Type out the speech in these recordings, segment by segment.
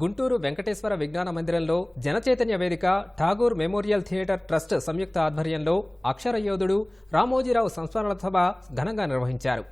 గుంటూరు వెంకటేశ్వర విజ్ఞాన మందిరంలో Janachaitanya Vedika Tagore memorial theatre trust సంయుక్త ఆధ్వర్యంలో అక్షర యోధుడు రామోజీరావు సంస్మరణ సభ ఘనంగా నిర్వహించారు.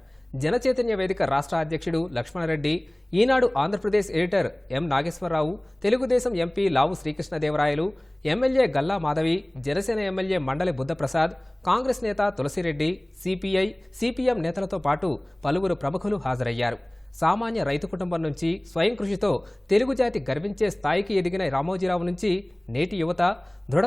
జనచైతన్య వేదిక రాష్ట్ర అధ్యక్షుడు Lakshmanareddy Eenadu Andhra Pradesh editor M Nageswararao Telugudesam MP Lavu Srikrishnadevarayalu MLA Galla Madhavi Janasena MLA Mandali Buddhaprasad Congress నేత తులసిరెడ్డి సిపిఐ సిపిఎం నేతలతో పాటు పలువురు ప్రముఖులు హాజరయ్యారు. సామాన్య రైతు కుటుంబం నుంచి స్వయం కృషితో తెలుగు జాతి గర్వించే స్థాయికి ఎదిగిన రామోజీరావు నుంచి నేటి యువత దృఢ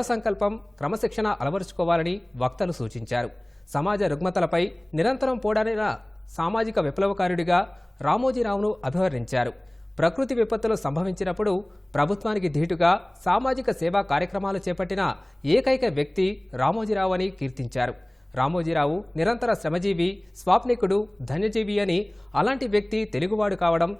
సంకల్పం క్రమశిక్షణ అలవరుచుకోవాలని వక్తలు సూచించారు. సమాజ రుగ్మతలపై నిరంతరం పోరాడిన సామాజిక విప్లవకారుడిగా రామోజీరావును అభివర్ణించారు. ప్రకృతి విపత్తులు సంభవించినప్పుడు ప్రభుత్వానికి ధీటుగా సామాజిక సేవా కార్యక్రమాలు చేపట్టిన ఏకైక వ్యక్తి రామోజీరావు అని కీర్తించారు. రామోజీరావు నిరంతర శ్రమజీవి స్వాప్నికుడు ధన్యజీవి అని అలాంటి వ్యక్తి తెలుగువాడు కావడం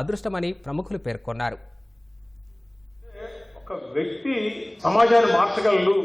అదృష్టమని ప్రముఖులు పేర్కొన్నారు. ఒక వ్యక్తి సమాజాన్ని మార్చగలరు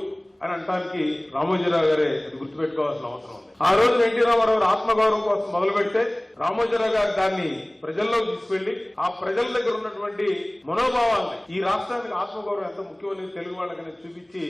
అని అనడానికి రామోజీరావు గారే గుర్తుపెట్టుకోవాల్సిన అవసరం ఉంది. ఆ రోజు ఎన్టీ రామారావు ఆత్మగౌరవం కోసం మొదలు పెడితే రామోజీరావు గారు దాన్ని ప్రజల్లోకి తీసుకెళ్ళి ఆ ప్రజల దగ్గర ఉన్నటువంటి మనోభావాల్ని ఈ రాష్ట్రానికి ఆత్మగౌరవం ఎంత ముఖ్యమని తెలుగు వాళ్ళకనే చూపించి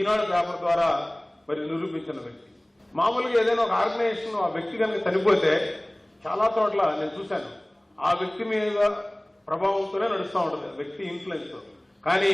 ఈనాడు పేపర్ ద్వారా మరి నిరూపించిన వ్యక్తి. మామూలుగా ఏదైనా ఒక ఆర్గనైజేషన్ ఆ వ్యక్తి కనుక చనిపోతే చాలా చోట్ల నేను చూశాను. ఆ వ్యక్తి మీద ప్రభావంతోనే నడుస్తూ ఉంటుంది. వ్యక్తి ఇన్ఫ్లుయెన్స్ కానీ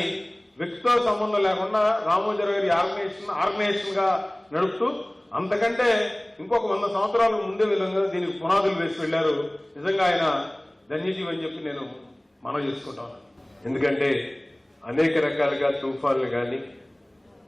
వ్యక్తితో సంబంధం లేకుండా రామోజీరావు గారి ఆర్గనైజేషన్ ఆర్గనైజేషన్గా నడుపుతూ అంతకంటే ఇంకొక వంద సంవత్సరాల ముందే విధంగా దీనికి పునాదులు వేసి వెళ్ళారు. నిజంగా ఆయన ధన్యజీవి అని చెప్పి నేను మనవి చేసుకుంటాను ఎందుకంటే అనేక రకాలుగా తుఫాన్లు కానీ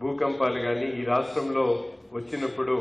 భూకంపాలు కానీ ఈ రాష్ట్రంలో వచ్చినప్పుడు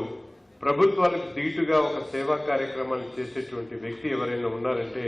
ప్రభుత్వాలకు దీటుగా ఒక సేవా కార్యక్రమాలు చేసేటువంటి వ్యక్తి ఎవరైనా ఉన్నారంటే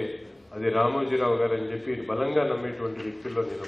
అది రామోజీరావు గారు అని చెప్పి బలంగా నమ్మేటువంటి వ్యక్తుల్లో నేను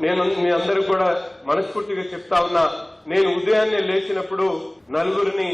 నేను మీ అందరూ కూడా మనస్ఫూర్తిగా చెప్తా ఉన్నా నేను ఉదయాన్నే లేచినప్పుడు నలుగురిని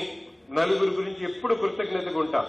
నలుగురి గురించి ఎప్పుడు కృతజ్ఞతగా ఉంటా.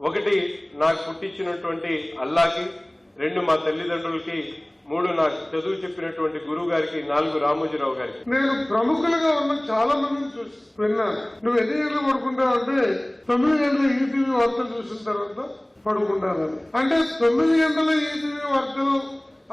ఒకటి నాకు పుట్టించినటువంటి అల్లాకి రెండు మా తల్లిదండ్రులకి మూడు నాకు చదువు చెప్పినటువంటి గురువు గారికి నాలుగు రామోజీరావు గారికి. నేను ప్రముఖులుగా ఉన్న చాలా మందిని చూసి విన్నాను. నువ్వు ఎన్ని ఏళ్ళు పడుకుంటావు అంటే తొమ్మిది గంటల ఈటీవీ వార్తలు చూసిన తర్వాత పడుకుంటానని అంటే తొమ్మిది గంటల ఈటీవీ వార్తలు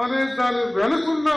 అనే దాని వెనుకున్న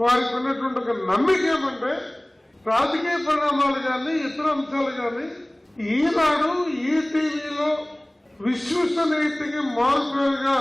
వారికి ఉన్నటువంటి ఒక నమ్మిక ఏమంటే రాజకీయ పరిణామాలు కానీ ఇతర అంశాలు కానీ ఈనాడు ఈటీవీలో విశ్వసనీయతకి మారుపేరుగా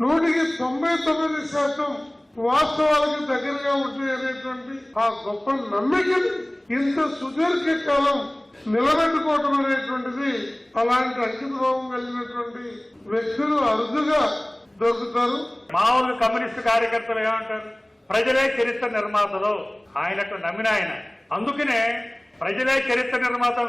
నూటికి తొంభై తొమ్మిది శాతం వాస్తవాలకు దగ్గరగా ఉంటాయి అనేటువంటి ఆ గొప్ప నమ్మికని ఇంత సుదీర్ఘ కాలం నిలబెట్టుకోవటం అనేటువంటిది అలాంటి అంకిత భావం కలిగినటువంటి వ్యక్తులు అరుదుగా దొరుకుతారు. మామూలు కమ్యూనిస్టు కార్యకర్తలు ఏమంటారు? ప్రజలే చరిత్ర నిర్మాతలు. ఆయనకు నమ్మిన ఆయన. అందుకనే ప్రజలే చరిత్ర నిర్మాతలు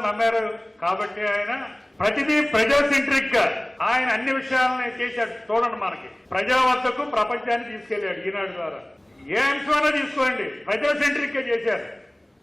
నమ్మారు. కాబట్టి ఆయన ప్రతిదీ ప్రజా సెంట్రిక్గా ఆయన అన్ని విషయాలని చేశాడు. చూడండి మనకి. ప్రజా వద్దకు ప్రపంచాన్ని తీసుకెళ్ళాడు ఈనాడు ద్వారా. ఏ అంశమైనా తీసుకోండి. ప్రజా సెంట్రిక్గా చేశారు.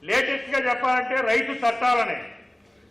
లేటెస్ట్గా చెప్పాలంటే రైతు చట్టాలని.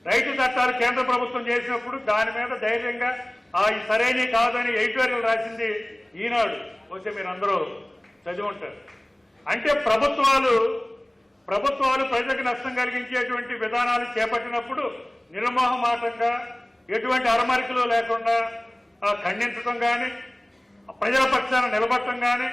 రైతు చట్టాలు కేంద్ర ప్రభుత్వం చేసినప్పుడు దాని మీద ధైర్యంగా ఆ ఈ సరైనవి కాదని ఎడిటోరియల్ రాసింది ఈనాడు. వచ్చే మీరు అందరూ చదివి ఉంటారు. అంటే ప్రభుత్వాలు ప్రభుత్వాలు ప్రజలకు నష్టం కలిగించేటువంటి విధానాలు చేపట్టినప్పుడు నిర్మోహమాటంగా ఎటువంటి అరమరికలు లేకుండా ఆ, ఖండించడం కానీ ప్రజల పక్షాన నిలబడటం కానీ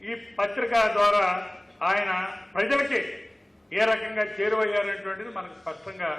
ఈ పత్రిక ద్వారా ఆయన ప్రజలకి ఏ రకంగా చేరువయ్యారనేటువంటిది మనకు స్పష్టంగా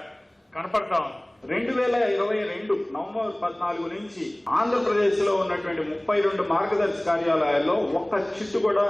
కనపడతా ఉంది. రెండు వేల ఇరవై రెండు నవంబర్ పద్నాలుగు నుంచి ఆంధ్రప్రదేశ్లో ఉన్నటువంటి ముప్పై రెండు మార్గదర్శి కార్యాలయాల్లో ఒక్క చిట్టు కూడా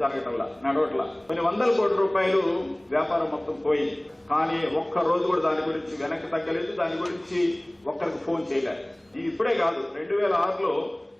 జరగటంలా నడవట్లా. కొన్ని వందల కోట్ల రూపాయలు వ్యాపారం మొత్తం పోయింది. కానీ ఒక్క రోజు కూడా దాని గురించి వెనక్కి తగ్గలేదు. దాని గురించి ఒక్కరికి ఫోన్ చేయలేదు. ఇది ఇప్పుడే కాదు. రెండు వేల ఆరులో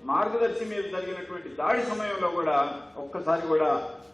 మార్గదర్శి మీద జరిగినటువంటి దాడి సమయంలో కూడా ఒక్కసారి కూడా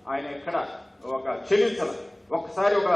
ఆయన ఎక్కడ ఒక చెల్లించల ఒక్కసారి ఒక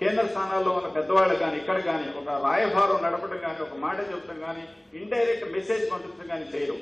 కేంద్ర స్థానాల్లో ఉన్న పెద్దవాళ్ళు కానీ ఇక్కడ కానీ ఒక రాయభారం నడపడం కానీ ఒక మాట చెప్పడం కానీ ఇండైరెక్ట్ మెసేజ్ పంపించడం కానీ చేయరు.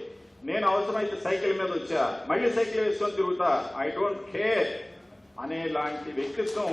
నేను అవసరమైతే సైకిల్ మీద వచ్చా. మళ్ళీ సైకిల్ వేసుకొని తిరుగుతా. ఐ డోంట్ కేర్ అనే లాంటి వ్యక్తిత్వం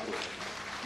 అది.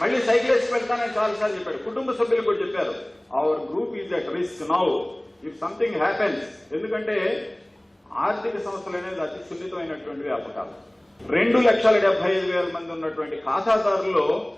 మళ్ళీ సైకిల్ వేసి పెడతానని చాలాసార్లు చెప్పాడు. కుటుంబ సభ్యులు కూడా చెప్పారు. Our group is at risk now if something happens ఎందుకంటే ఆర్థిక సంస్థలు అనేది అతి సున్నితమైనటువంటి వ్యాపకాలు. రెండు లక్షల డెబ్బై ఐదు వేల మంది ఉన్నటువంటి ఖాతాదారుల్లో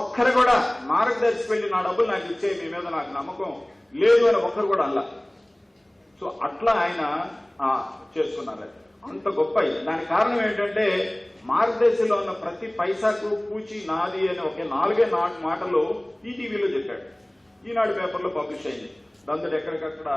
ఒక్కరు కూడా మార్గదర్శి వెళ్ళి నా డబ్బులు నాకు ఇచ్చే మీ మీద నాకు నమ్మకం లేదు అని ఒక్కరు కూడా అల్లా సో అట్లా ఆయన చేస్తున్నారు చేసుకున్నారు అంత గొప్ప దానికి కారణం ఏంటంటే భారతదేశంలో ఉన్న ప్రతి పైసాకు పూచి నాది అని ఒక నాలుగే నా- మాటలు ఈటీవీలో చెప్పాడు. ఈనాడు పేపర్లో పబ్లిష్ అయింది. దాంతో ఎక్కడికక్కడ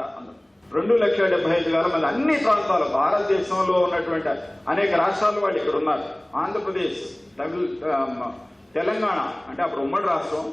రెండు లక్షల డెబ్బై ఐదు వేల మంది అన్ని ప్రాంతాలు భారతదేశంలో ఉన్నటువంటి అనేక రాష్ట్రాలు వాళ్ళు ఇక్కడ ఉన్నారు. ఆంధ్రప్రదేశ్ తమిళ తెలంగాణ అంటే అప్పుడు ఉమ్మడి రాష్ట్రం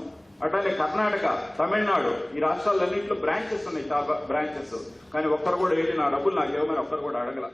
అట్లానే కర్ణాటక తమిళనాడు ఈ రాష్ట్రాలన్నింటిలో బ్రాంచెస్ ఉన్నాయి చాలా బ్రాంచెస్ కానీ ఒక్కరు కూడా ఏంటి నా డబ్బులు నాకు ఇవ్వమని ఒక్కరు కూడా అడగల.